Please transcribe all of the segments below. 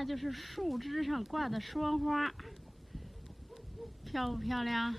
话就是树枝上挂的霜花，漂不漂亮？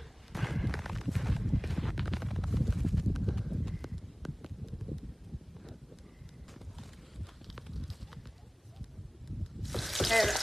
开了。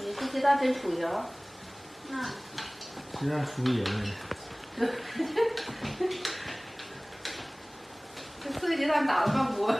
你这鸡蛋真出息啊！那鸡蛋输赢了，这四个鸡蛋打了。半锅，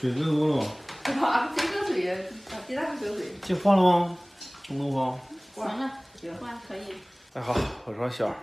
水最多了。吧？是吧？谁搁水呀？把鸡蛋喝水。这换了。吗？红豆花。行了，行换可以。哎好，我说小儿，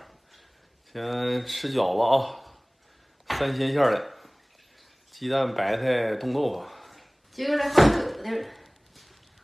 先吃饺子啊，三鲜馅的，鸡蛋白菜冻豆腐。今儿来换豆有地儿，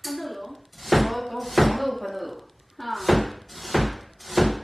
换豆油我都红豆换豆油，啊，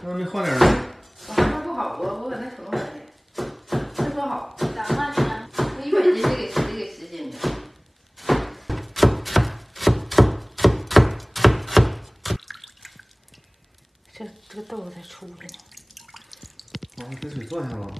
那没换点儿呢？我还弄不好啊，我搁那盛着说好，咋换呢？我一百斤得给得给十斤去。这这个豆子才出来呢。啊，给水攥下了。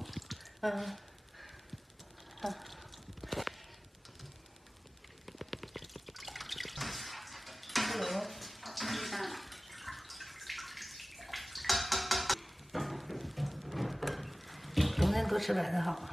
嗯。豆油。多吃白菜好啊。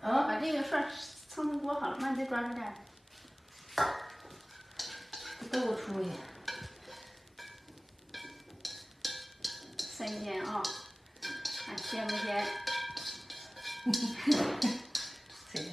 嗯，把这个蒜蹭成锅好了，那你再抓着点儿。豆腐出去，三鲜啊，看鲜不鲜？这个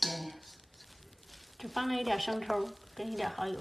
鲜的。就放了一点生抽，跟一点蚝油，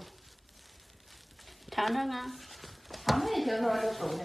尝尝啊。尝尝也听说就熟了。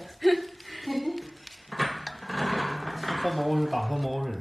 饭包似的，打饭包似的。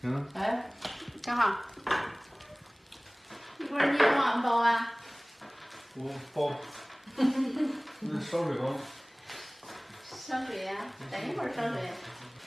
行，哎，正好。一会儿你也往俺包啊？我包。那烧水吧。烧水呀、等一会儿烧水。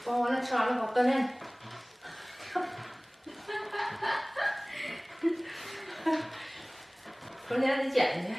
包完了吃完了好锻炼。中间 得捡去。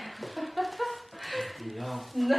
你呀，嗯呐，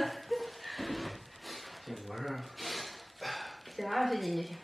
二十斤就行。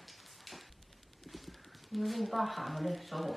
你说给你爸喊回来手鼓。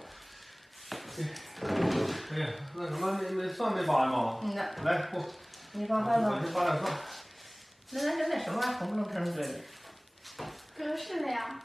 哎呀，那什么，没没蒜没扒吗？嗯呐，来，给我，你帮饭吧。我去扒点蒜。那那整点什么玩意儿红不楞腾搁的？这是的呀。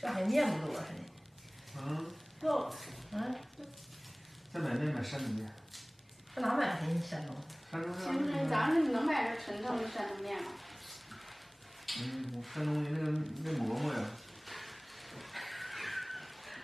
这还面不多似的。嗯，肉。嗯，再买那买山东面，上哪买去？山东。山东面。行不行？咱们能买着纯正的山东面吗？嗯，我山东的那个那馍馍呀，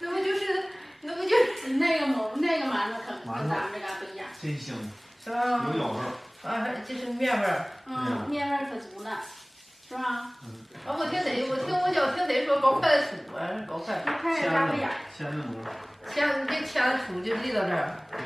那不就是，那不就是那个馍那个馒头可跟馒头咱们这嘎不一样。真香，是吧？有咬味儿。啊，就是面味儿。嗯，面味儿可足呢，是吧？啊，我听谁？我听我小听谁说高快的杵啊，高快。一开始扎个眼儿。鲜的馍。掐你这掐杵就立到这儿。对。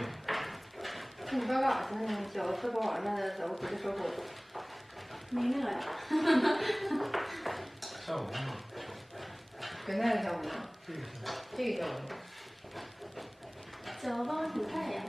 你爸干啥去呢？饺子吃不完了，走回去收拾。没那呀。下午嘛。跟那个差不多。这个是。这个差不多。饺子包挺快呀。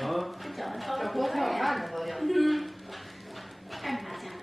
啊。这饺子包的锅挺好挺快呀。看的都叫。嗯。干啥去了？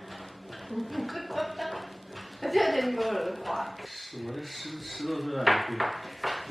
这真给我儿子夸。是我这十十多岁还会。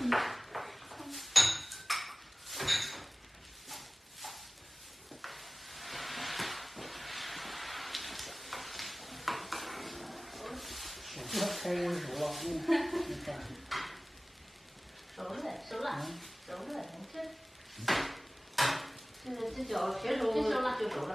嗯。熟了，熟了，熟了，这。这这饺子全熟，真熟了就熟了。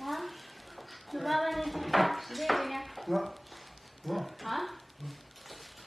啊？去爸爸那去，十这个呀？我我啊？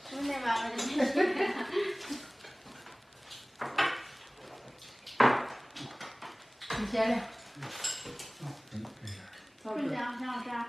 是不是那爸爸那去？新鲜的。嗯，春香，挺好吃啊。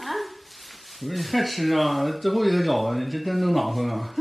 啊？不是你还吃啊？最后一个饺子你，这真能囊上啊！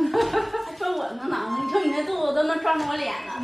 还说我能囊呢，瞅你那肚子都能装着我脸了。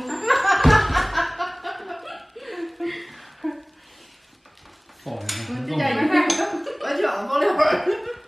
放嗯这点一块，我卷子包溜儿。